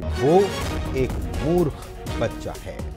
कि वो एक मूर्ख बच्चा है।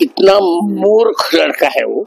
इतना मूर्ख लड़का है वो।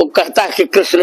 वो कहता है कि कृष्ण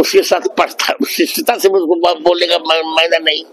उसके साथ पढ़ता सीता से मुझको बा- बोलेगा मैं- मैंने नहीं।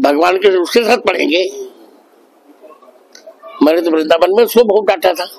भगवान के उसके साथ पढ़ेंगे। मैंने तो वृंदावन में उसको बहुत डांटा था।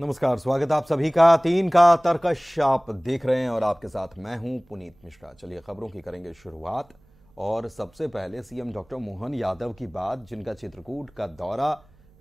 नमस्कार, स्वागत आप सभी का। तीन का तर्कश आप देख रहे हैं और आपके साथ मैं हूँ पुनीत मिश्रा। चलिए खबरों की करेंगे शुरुआत और सबसे पहले सीएम डॉक्टर मोहन यादव की बात, जिनका चित्रकूट का दौरा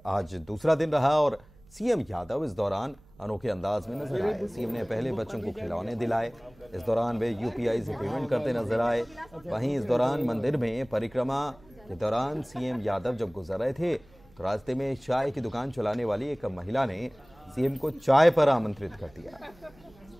आज दूसरा दिन रहा और सीएम यादव इस दौरान अनोखे अंदाज में नज़र आए। सीएम ने पहले बच्चों को खिलौने दिलाए, इस दौरान वे यूपीआई से पेमेंट करते नज़र आए। वहीं इस दौरान मंदिर में परिक्रमा के दौरान सीएम यादव जब गुजर रहे थे तो रास्ते में चाय की दुकान चलाने वाली एक महिला ने सीएम को चाय पर आमंत्रित कर दिया।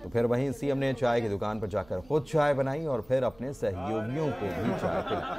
तो फिर वहीं सीएम ने चाय की दुकान पर जाकर खुद चाय बनाई और फिर अपने सहयोगियों को भी चाय पिलाई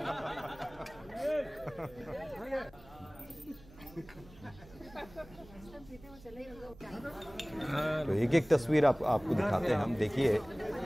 तो एक एक तस्वीर आप, आपको दिखाते हैं। हम देखिए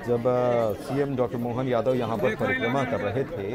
जब सीएम डॉक्टर मोहन यादव यहाँ पर परिक्रमा कर रहे थे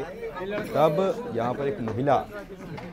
तब यहाँ पर एक महिला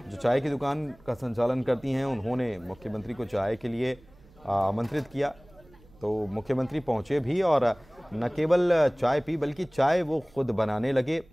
जो चाय की दुकान का संचालन करती हैं उन्होंने मुख्यमंत्री को चाय के लिए आमंत्रित किया। तो मुख्यमंत्री पहुँचे भी और न केवल चाय पी, बल्कि चाय वो खुद बनाने लगे।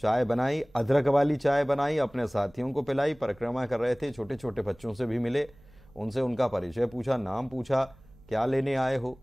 चाय बनाई, अदरक वाली चाय बनाई, अपने साथियों को पिलाई, परिक्रमा कर रहे थे छोटे छोटे बच्चों से भी मिले। उनसे उनका परिचय पूछा, नाम पूछा, क्या लेने आए हो?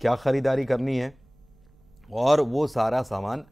क्या खरीदारी करनी है? और वो सारा सामान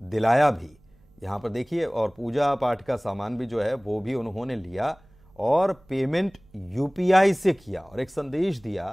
दिलाया भी। यहाँ पर देखिए, और पूजा पाठ का सामान भी जो है, वो भी उन्होंने लिया। और पेमेंट यूपीआई से किया और एक संदेश दिया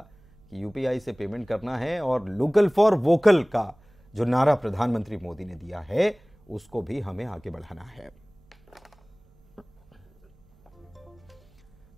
कि यूपीआई से पेमेंट करना है और लोकल फॉर वोकल का जो नारा प्रधानमंत्री मोदी ने दिया है, उसको भी हमें आगे बढ़ाना है।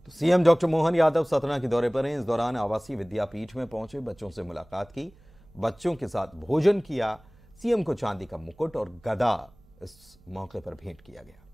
तो सीएम डॉक्टर मोहन यादव सतना के दौरे पर हैं। इस दौरान आवासीय विद्यापीठ में पहुँचे, बच्चों से मुलाकात की, बच्चों के साथ भोजन किया, सीएम को चांदी का मुकुट और गदा इस मौके पर भेंट किया गया।